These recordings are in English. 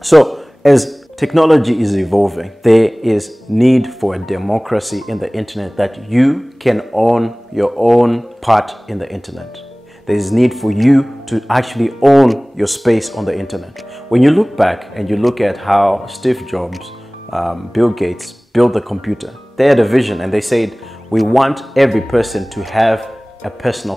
So as technology is evolving, there is need for a democracy in the internet that you can own your own part in the internet. There is need for you to actually own your space on the internet. When you look back and you look at how Steve Jobs, um, Bill Gates built the computer, they had a vision and they said, we want every person to have a personal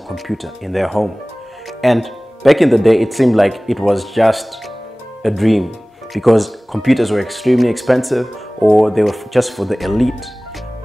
computer in their home. And back in the day, it seemed like it was just a dream because computers were extremely expensive or they were just for the elite.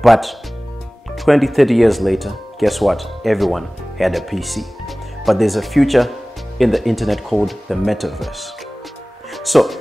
But 20, 30 years later, guess what? Everyone had a PC. But there's a future in the internet called the metaverse. So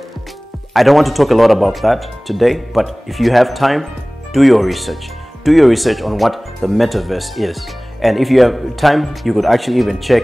I don't want to talk a lot about that today, but if you have time, do your research. Do your research on what the metaverse is. And if you have time, you could actually even check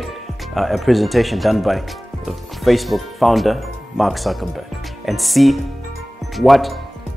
uh, a presentation done by the Facebook founder, Mark Zuckerberg, and see what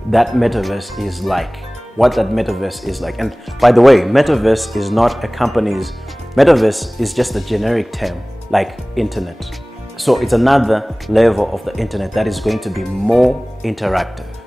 that metaverse is like. What that metaverse is like. And by the way, metaverse is not a company's, metaverse is just a generic term like internet. So it's another level of the internet that is going to be more interactive.